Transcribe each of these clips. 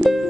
you.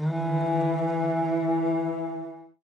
음.